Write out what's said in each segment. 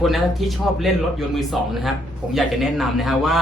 คนนะครับที่ชอบเล่นรถยนต์มือสองนะครับ ผมอยากจะแนะนำนะฮะว่า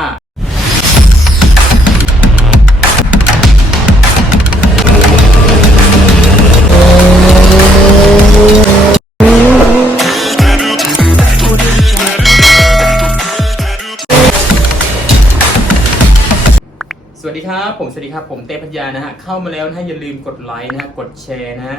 สวัสดีครับ ผมสวัสดีครับ ผมเต้พัญญานะฮะ เข้ามาแล้วนะฮะ อย่าลืมกดไลค์นะฮะ กดแชร์นะฮะ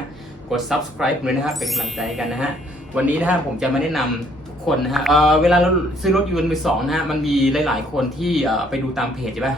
กด subscribe ด้วยนะฮะ เป็นกำลังใจกันนะฮะ วันนี้นะฮะผมจะมาแนะนำ คนนะฮะเเวลาเราซื้อรถยนต์มือสองนะฮะมันมีหลาย ๆ คนที่ไปดูตามเพจใช่ปะ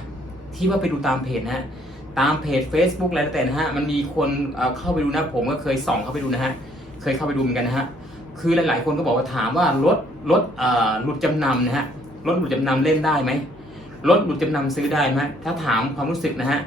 ที่ว่าไปดูตามเพจนะฮะตามเพจ Facebook อะไรแต่นะฮะมันมีคนเข้าไปดูนะผมก็เคยส่องเข้าไปดูนะฮะเคยเข้าไปดูเหมือนกันนะฮะคือหลาย ๆ คนก็บอกว่าถามว่ารถรถหลุดจำนำนะฮะรถหลุดจำนำเล่นได้ไหมรถหลุดจำนำซื้อได้ไหมถ้าถามความรู้สึกนะฮะ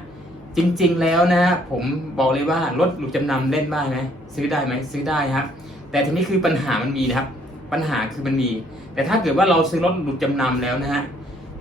จริง ๆ แล้วนะฮะผมบอกเลยว่ารถหลุดจำนำเล่นได้ไหมซื้อได้ไหมซื้อได้ครับ แต่ทีนี้คือปัญหามันมีนะครับ ปัญหาคือมันมี แต่ถ้าเกิดว่าเราซื้อรถหลุดจำนำแล้วนะฮะ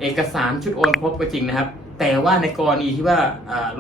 เอกสารชุดโอนครบก็จริงนะครับ แต่ว่าในกรณีที่ว่า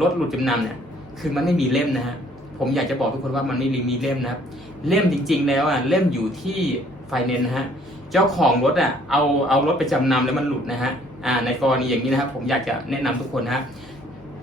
รถหลุดจำนำเนี่ยคือมันไม่มีเล่มนะฮะผมอยากจะบอกทุกคนว่ามันไม่มีเล่มนะครับ เล่มจริง ๆ แล้วอะเล่มอยู่ที่ไฟแนนซ์นะฮะเจ้าของรถอะเอาเอารถไปจำนำแล้วมันหลุดนะฮะอ่าในกรณีอย่างนี้นะครับ ผมอยากจะแนะนำทุกคนนะฮะ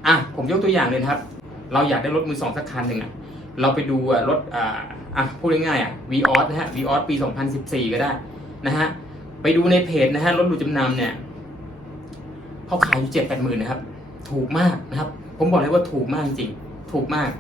อะผมยกตัวอย่างเลยครับ เราอยากได้รถมือสองสักคันหนึ่งอะ เราไปดูรถอ่าอะพูดง่ายๆอะ v ีออสนะฮะ v ีออสปี 2014 ก็ได้นะฮะ ไปดูในเพจนะฮะ รถหลุดจำนำเนี่ยเขาขายอยู่เจ็ดแปดหมื่นนะครับ ถูกมากนะครับ ผมบอกเลยว่าถูกมากจริง ถูกมาก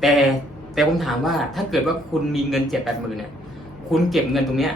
แต่แต่ผมถามว่าถ้าเกิดว่าคุณมีเงินเจ็ดแปดหมื่นเนี่ย คุณเก็บเงินตรงเนี้ย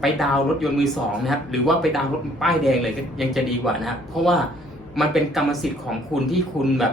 ไปดาวรถยนต์มือสองนะครับ หรือว่าไปดาวรถป้ายแดงเลยก็ยังจะดีกว่านะครับ เพราะว่ามันเป็นกรรมสิทธิ์ของคุณที่คุณแบบ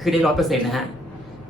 คือได้ร้อยเปอร์เซ็นต์นะฮะ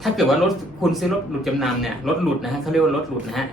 ถ้าเกิดว่ารถคุณซื้อรถหลุดจำนำเนี่ยรถหลุดนะฮะเขาเรียกว่ารถหลุดนะฮะ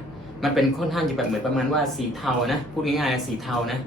มันเป็นค่อนข้างจะแบบเหมือนประมาณว่าสีเทานะพูดง่ายๆสีเทานะ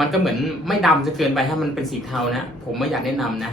มันก็เหมือนไม่ดำจะเกินไปถ้ามันเป็นสีเทานะ ผมไม่อยากแนะนำนะ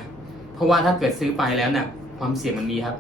เพราะว่าถ้าเกิดซื้อไปแล้วเนี่ยความเสี่ยงมันมีครับ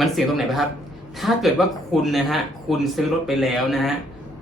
มันเสี่ยงตรงไหนไครับ ถ้าเกิดว่าคุณนะฮะคุณซื้อรถไปแล้วนะฮะ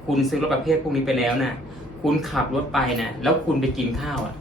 คุณซื้อรถประเภทพวกนี้ไปแล้วนะคุณขับรถไปนะแล้วคุณไปกินข้าวอะ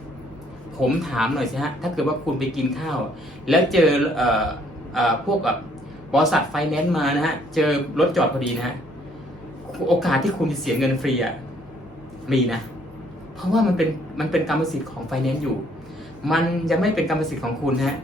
ผมถามหน่อยสิฮะถ้าเกิดว่าคุณไปกินข้าว แล้วเจอเอ่อเอ่อพวกแบบ บริษัทไฟแนนซ์มานะฮะ เจอรถจอดพอดีนะฮะ โอกาสที่คุณจะเสียเงินฟรีอะ มีนะ เพราะว่ามันเป็นมันเป็นกรรมสิทธิ์ของไฟแนนซ์อยู่ มันจะไม่เป็นกรรมสิทธิ์ของคุณฮะ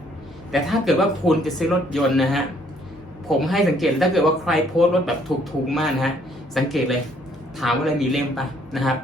แต่ถ้าเกิดว่าคุณจะซื้อรถยนต์นะฮะ ผมให้สังเกตถ้าเกิดว่าใครโพสต์รถแบบถูกๆมากนะฮะ สังเกตเลย ถามว่าอะไรมีเล่มปะนะครับ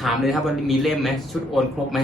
ถามเลยครับว่ามีเล่มไหมชุดโอนครบไหม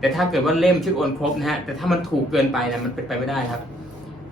แต่ถ้าเกิดว่าเล่มชุดโอนครบนะฮะ แต่ถ้ามันถูกเกินไปนะมันเป็นไปไม่ได้ครับ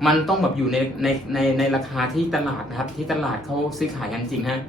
มันต้องแบบอยู่ในในในในราคาที่ตลาดนะครับ ที่ตลาดเขาซื้อขายกันจริงฮะ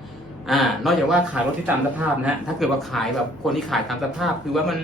อ่านอกจากว่าขายรถที่ตามสภาพนะฮะถ้าเกิดว่าขายแบบคนที่ขายตามสภาพ คือว่ามัน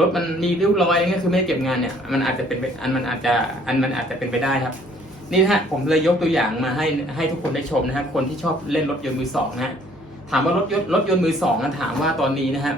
รถมันมีริ้วรอยอะไรเงี้ยคือไม่ได้เก็บงานเนี่ยมันอาจจะเป็นอันมันอาจจะอันมันอาจจะเป็นไปได้ครับ นี่ฮะผมเลยยกตัวอย่างมาให้ให้ทุกคนได้ชมนะฮะคนที่ชอบเล่นรถยนต์มือสองนะฮะถามว่ารถยนต์รถยนต์มือสองนะถามว่าตอนนี้นะฮะ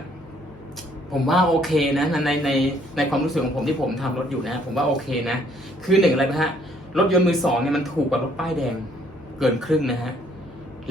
ผมว่าโอเคนะในในในความรู้สึกของผมที่ผมทำรถอยู่นะ ผมว่าโอเคนะ คือหนึ่งอะไรนะฮะ รถยนต์มือสองเนี่ยมันถูกกว่ารถป้ายแดงเกินครึ่งนะฮะ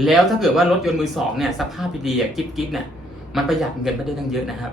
แล้วถ้าเกิดว่ารถยนต์มือสองเนี่ยสภาพดีๆกิ๊บกิ๊บเนี่ยมันประหยัดเงินไปได้ตั้งเยอะนะครับ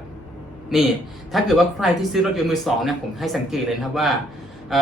นี่ถ้าเกิดว่าใครที่ซื้อรถยนต์มือสองเนี่ยผมให้สังเกตเลยนะครับว่าเ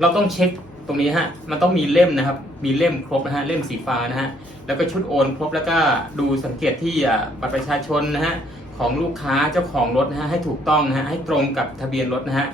เราต้องเช็คตรงนี้ฮะมันต้องมีเล่มนะครับ มีเล่มครบนะฮะเล่มสีฟ้านะฮะแล้วก็ชุดโอนครบแล้วก็ดูสังเกตที่บัตรประชาชนนะฮะของลูกค้าเจ้าของรถนะฮะให้ถูกต้องนะฮะให้ตรงกับทะเบียนรถนะฮะ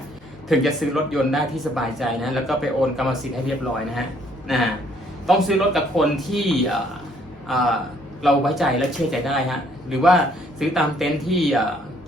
ถึงจะซื้อรถยนต์ได้ที่สบายใจนะ แล้วก็ไปโอนกรรมสิทธิ์ให้เรียบร้อยนะฮะนะฮะต้องซื้อรถกับคนที่เราไว้ใจและเชื่อใจได้ฮะหรือว่าซื้อตามเต็นท์ที่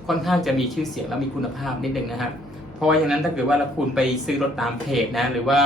ค่อนข้างจะมีชื่อเสียงและมีคุณภาพนิดนึงนะครับเพราะว่าอย่างนั้นถ้าเกิดว่าเราคุณไปซื้อรถตามเพจนะหรือว่า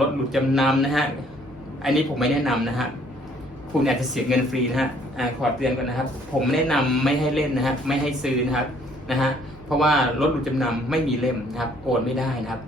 รถหลุดจำนำนะฮะอันนี้ผมไม่แนะนำนะฮะคุณอาจจะเสียเงินฟรีนะฮะขอเตือนกันนะครับ ผมแนะนำไม่ให้เล่นนะฮะไม่ให้ซื้อนะครับ นะฮะเพราะว่ารถหลุดจำนำไม่มีเล่มนะครับโอนไม่ได้นะครับ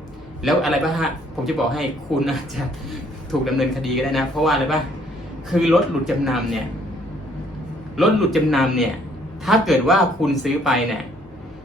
แล้วอะไรบ้างฮะผมจะบอกให้คุณอาจจะถูกดำเนินคดีก็ได้นะ เพราะว่าอะไรบ้างคือรถหลุดจำนำเนี่ยรถหลุดจำนำเนี่ยถ้าเกิดว่าคุณซื้อไปเนี่ย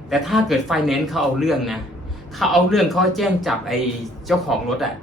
แต่ถ้าเกิดไฟแนนซ์เขาเอาเรื่องนะเขาเอาเรื่องเขาแจ้งจับไอ้เจ้าของรถอะ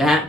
นะฮะ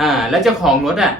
อ่าแล้วเจ้าของรถอะ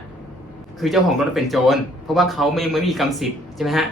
คือเจ้าของรถเป็นโจรเพราะว่าเขาไม่ไม่มีกรรมสิทธิ์ใช่ไหมฮะ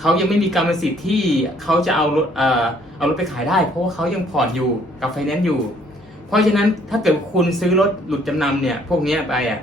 เขายังไม่มีกรรมสิทธิ์ที่เขาจะเอารถเอ่อเอารถไปขายได้ เพราะว่าเขายังผ่อนอยู่กับไฟแนนซ์อยู่ เพราะฉะนั้นถ้าเกิดคุณซื้อรถหลุดจำนำเนี่ยพวกนี้ไปอะ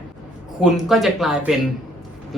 คุณก็จะกลายเป็น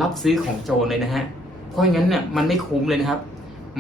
รับซื้อของโจรเลยนะฮะเพราะงั้นเนี่ยมันไม่คุ้มเลยนะครับ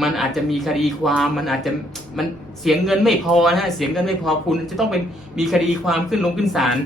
มันอาจจะมีคดีความมันอาจจะมันเสียเงินไม่พอนะฮะเสียเงินไม่พอคุณจะต้องเป็นมีคดีความขึ้นลงขึ้นศาล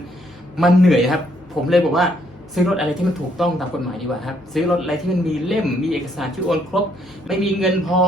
มันเหนื่อยครับ ผมเลยบอกว่า ซื้อรถอะไรที่มันถูกต้องตามกฎหมายดีกว่าครับ ซื้อรถอะไรที่มันมีเล่มมีเอกสารชื่อโอนครบ ไม่มีเงินพอ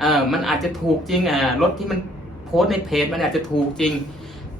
เอ่ามันอาจจะถูกจริงอ่ารถที่มันโพสในเพจมันอาจจะถูกจริง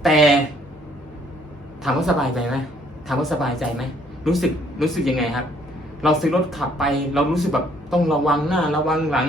แต่ถามว่าสบายใจไหมถามว่าสบายใจไหมรู้สึกรู้สึกยังไงครับ เราซื้อรถขับไป เรารู้สึกแบบต้องระวังหน้าระวังหลัง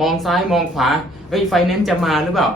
มองซ้ายมองขวาเฮ้ยไฟแนนซ์จะมาหรือเปล่า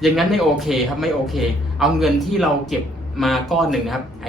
อย่างนั้นไม่โอเคครับไม่โอเค เอาเงินที่เราเก็บมาก้อนหนึ่งนะครับไอ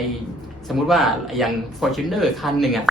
สมมุติว่าอย่าง Fortuner คันหนึ่งอะ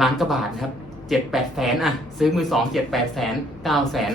ล้านกว่าบาทนะครับเจ็ดแปดแสนอะซื้อมือสองเจ็ดแปดแสนเก้าแสน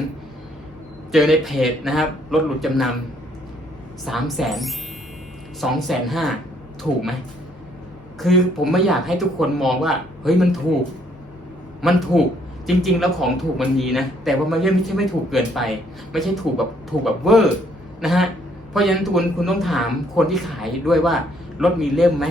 เจอในเพจนะครับรถหลุดจำนำสามแสนสองแสนห้าถูกไหมคือผมไม่อยากให้ทุกคนมองว่า เฮ้ยมันถูก มันถูกจริง ๆ แล้วของถูกมันมีนะ แต่ว่ามันไม่ใช่ไม่ถูกเกินไป ไม่ใช่ถูกแบบถูกแบบเวอร์นะฮะเพราะฉะนั้นทุนคุณต้องถามคนที่ขายด้วยว่ารถมีเล่มไหม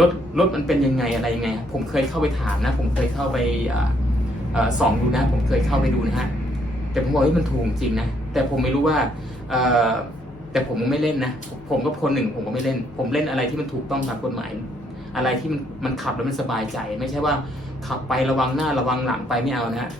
รถรถมันเป็นยังไงอะไรยังไง ผมเคยเข้าไปถามนะ ผมเคยเข้าไปออส่องดูนะ ผมเคยเข้าไปดูนะฮะแต่ผมบอกว่ามันถูกจริงนะแต่ผมไม่รู้ว่าแต่ผมไม่เล่นนะผมก็คนหนึ่งผมก็ไม่เล่น ผมเล่นอะไรที่มันถูกต้องตามกฎหมาย อะไรที่มันมันขับแล้วมันสบายใจ ไม่ใช่ว่าขับไประวังหน้าระวังหลังไปไม่เอานะฮะ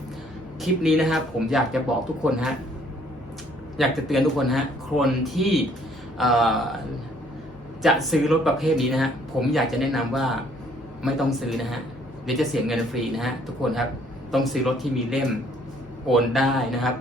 คลิปนี้นะครับผมอยากจะบอกทุกคนฮะอยากจะเตือนทุกคนฮะคนที่ จะซื้อรถประเภทนี้นะฮะ ผมอยากจะแนะนำว่าไม่ต้องซื้อนะฮะ เดี๋ยวจะเสียเงินฟรีนะฮะทุกคนครับ ต้องซื้อรถที่มีเล่มโอนได้นะครับ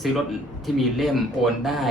ซื้อรถที่มีเล่มโอนได้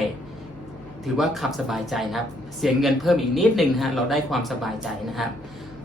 ถือว่าขับสบายใจนะครับ เสียเงินเพิ่มอีกนิดนึงฮะ เราได้ความสบายใจนะครับ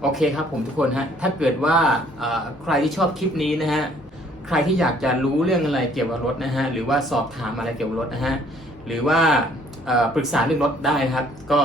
โอเคครับผมทุกคนฮะ ถ้าเกิดว่าใครที่ชอบคลิปนี้นะฮะ ใครที่อยากจะรู้เรื่องอะไรเกี่ยวกับรถนะฮะ หรือว่าสอบถามอะไรเกี่ยวกับรถนะฮะ หรือว่าปรึกษาเรื่องรถได้นะครับ ก็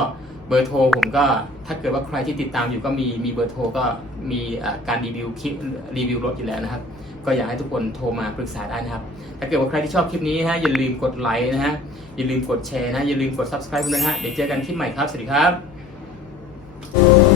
เบอร์โทรผมก็ถ้าเกิดว่าใครที่ติดตามอยู่ก็มีมีเบอร์โทรก็มีการรีวิวคลิปรีวิวรถอยู่แล้วนะครับ ก็อยากให้ทุกคนโทรมาปรึกษาได้นะครับ ถ้าเกิดว่าใครที่ชอบคลิปนี้ฮะอย่าลืมกดไลค์นะฮะอย่าลืมกดแชร์นะอย่าลืมกด subscribe ด้วยนะฮะเดี๋ยวเจอกันคลิปใหม่ครับ สวัสดีครับ